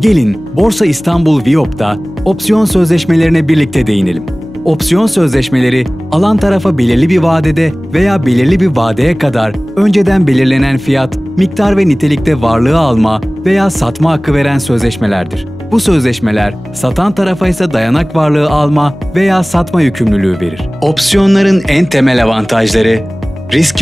Gelin Borsa İstanbul Viyop'ta opsiyon sözleşmelerine birlikte değinelim. Opsiyon sözleşmeleri alan tarafa belirli bir vadede veya belirli bir vadeye kadar önceden belirlenen fiyat, miktar ve nitelikte varlığı alma veya satma hakkı veren sözleşmelerdir. Bu sözleşmeler satan tarafa ise dayanak varlığı alma veya satma yükümlülüğü verir. Opsiyonların en temel avantajları risk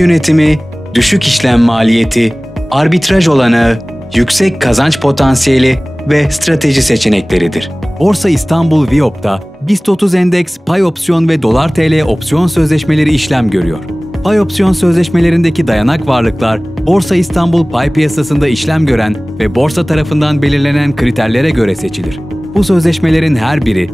yönetimi, düşük işlem maliyeti, arbitraj olanağı, yüksek kazanç potansiyeli ve strateji seçenekleridir. Borsa İstanbul Viyop'ta BIST 30 Endeks, pay opsiyon ve dolar TL opsiyon sözleşmeleri işlem görüyor. Pay opsiyon sözleşmelerindeki dayanak varlıklar, Borsa İstanbul pay piyasasında işlem gören ve borsa tarafından belirlenen kriterlere göre seçilir. Bu sözleşmelerin her biri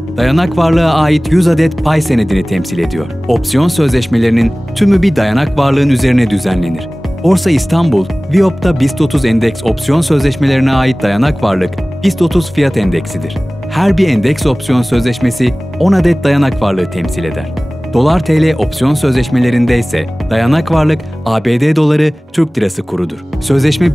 dayanak varlığa ait 100 adet pay senedini temsil ediyor. Opsiyon sözleşmelerinin tümü bir dayanak varlığın üzerine düzenlenir. Borsa İstanbul, Viyop'ta BIST 30 endeks opsiyon sözleşmelerine ait dayanak varlık BIST 30 fiyat endeksidir. Her bir endeks opsiyon sözleşmesi 10 adet dayanak varlığı temsil eder. Dolar TL opsiyon sözleşmelerinde ise dayanak varlık ABD doları Türk lirası kurudur. Sözleşme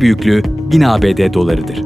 büyüklüğü 1000 ABD dolarıdır.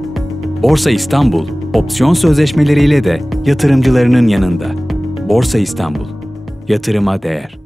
Borsa İstanbul, opsiyon sözleşmeleriyle de yatırımcılarının yanında. Borsa İstanbul, yatırıma değer.